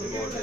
కాబట్టి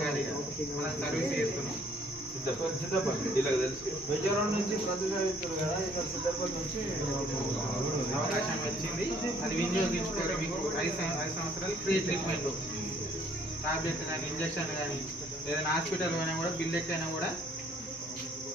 కానీ అవకాశం వచ్చింది. అది వినియోగించుకోవాలి. మీకు ఐదు ఐదు సంవత్సరాలు ఫ్రీ ట్రీట్మెంట్. టాబ్లెట్ కానీ ఇంజక్షన్ కానీ ఏదైనా హాస్పిటల్ అయినా కూడా బిల్ ఎక్కైనా కూడా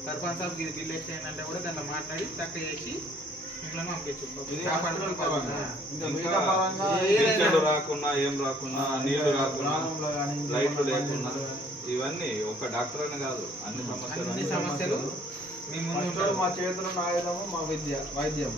సర్పంచ్ సాబ్ ఇది బిల్ ఎక్కైనా కూడా దాంట్లో మాట్లాడి తక్కువ చేసి మిమ్మల్ని పంపించు. రాకున్నా ఏం రాకున్నా నీళ్ళు రాకున్నా లైట్లు లేకున్నా ఇవన్నీ ఒక డాక్టర్ అని కాదు అన్ని సమస్యలు అన్ని సమస్యలు మీ ముందు మా చేతులు ఉన్న ఆయుధము మా విద్య వైద్యం.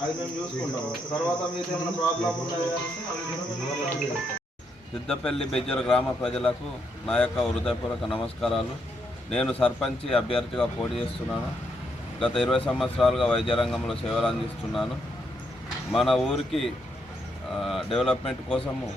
అది మేము చూసుకుంటాం తర్వాత మీకు ఏమైనా ప్రాబ్లం చేస్తాం. సిద్దపల్లి బెజ్జర గ్రామ ప్రజలకు నా యొక్క హృదయపూర్వక నమస్కారాలు. నేను సర్పంచి అభ్యర్థిగా పోటీ చేస్తున్నాను. గత ఇరవై సంవత్సరాలుగా వైద్య రంగంలో సేవలు అందిస్తున్నాను. మన ఊరికి డెవలప్మెంట్ కోసము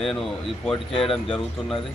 నేను ఈ పోటీ చేయడం జరుగుతున్నది.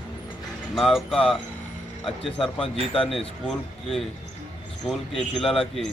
నా యొక్క వచ్చే సర్పంచ్ జీతాన్ని స్కూల్కి స్కూల్కి పిల్లలకి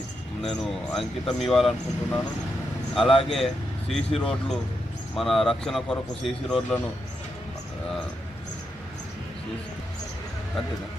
నేను అంకితం ఇవ్వాలనుకుంటున్నాను. అలాగే సీసీ రోడ్లు మన రక్షణ కొరకు సీసీ రోడ్లను కంటిన్యూ.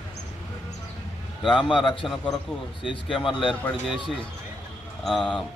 గ్రామ రక్షణ కొరకు సీసీ కెమెరాలు ఏర్పాటు చేసి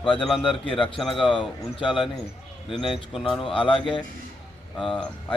ప్రజలందరికీ రక్షణగా ఉంచాలని నిర్ణయించుకున్నాను. అలాగే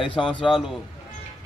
ఐదు సంవత్సరాలు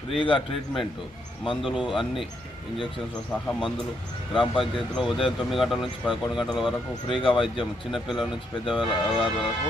ఫ్రీగా ట్రీట్మెంట్ మందులు అన్ని ఇంజెక్షన్స్ సహా మందులు గ్రామ పంచాయతీలో ఉదయం తొమ్మిది గంటల నుంచి పదకొండు గంటల వరకు ఫ్రీగా వైద్యం చిన్నపిల్లల నుంచి పెద్దవాళ్ళ వరకు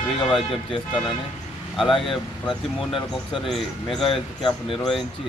ఫ్రీగా వైద్యం చేస్తానని అలాగే ప్రతి మూడు నెలలకు ఒకసారి మెగా హెల్త్ క్యాంప్ నిర్వహించి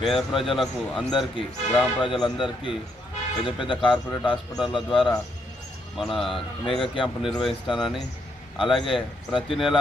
పేద ప్రజలకు అందరికీ గ్రామ ప్రజలందరికీ పెద్ద పెద్ద కార్పొరేట్ హాస్పిటల్ల ద్వారా మన మేఘా క్యాంప్ నిర్వహిస్తానని అలాగే ప్రతి నెల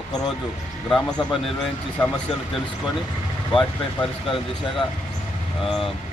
ఒకరోజు గ్రామ సభ నిర్వహించి సమస్యలు తెలుసుకొని వాటిపై పరిష్కారం దిశగా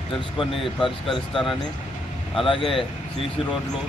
తెలుసుకొని పరిష్కరిస్తానని అలాగే సీసీ రోడ్లు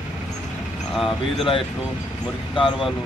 వీధి లైట్లు మురికి కాలువలు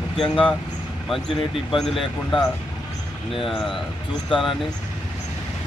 ముఖ్యంగా మంచినీటి ఇబ్బంది లేకుండా చూస్తానని.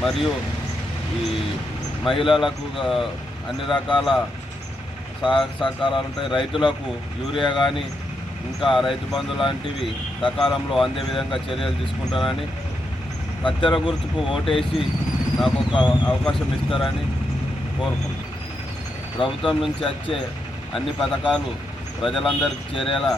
మరియు ఈ మహిళలకు అన్ని రకాల సహ సహకారాలు ఉంటాయి. రైతులకు యూరియా కానీ ఇంకా రైతు బంధు లాంటివి సకాలంలో అందే విధంగా చర్యలు తీసుకుంటానని కత్తెర గుర్తుకు ఓటేసి నాకు ఒక అవకాశం ఇస్తారని కోరుకుంటున్నాను. ప్రభుత్వం నుంచి వచ్చే అన్ని పథకాలు ప్రజలందరికీ చేరేలా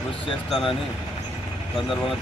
కృషి చేస్తానని సందర్భంగా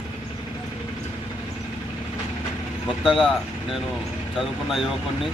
కొత్తగా నేను చదువుకున్న యువకుడిని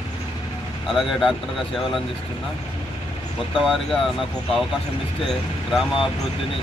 అలాగే డాక్టర్గా సేవలు అందిస్తున్నా కొత్త వారిగా నాకు ఒక అవకాశం ఇస్తే గ్రామ అభివృద్ధిని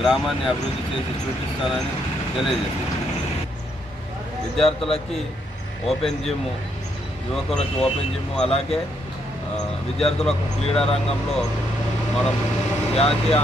గ్రామాన్ని అభివృద్ధి చేసి చూపిస్తానని తెలియజేస్తాను విద్యార్థులకి ఓపెన్ జిమ్ యువకులకి ఓపెన్ జిమ్ అలాగే విద్యార్థులకు క్రీడా రంగంలో మనం జాతీయ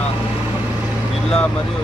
జిల్లా మరియు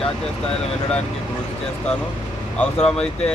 జాతీయ స్థాయిలో వెళ్ళడానికి కృషి చేస్తాను. అవసరమైతే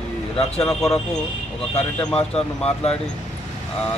ఈ రక్షణ కొరకు ఒక కరెంటే మాస్టర్ను మాట్లాడి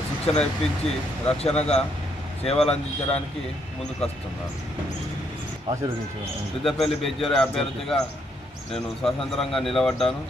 శిక్షణ ఇప్పించి రక్షణగా సేవలు అందించడానికి ముందుకు వస్తున్నాను పెద్దపల్లి బెజ్జరి అభ్యర్థిగా నేను స్వతంత్రంగా నిలబడ్డాను.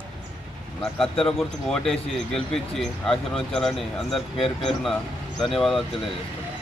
నా కత్తెర గుర్తుకు ఓటేసి గెలిపించి ఆశీర్వదించాలని అందరికి పేరు పేరున ధన్యవాదాలు తెలియజేస్తున్నాను.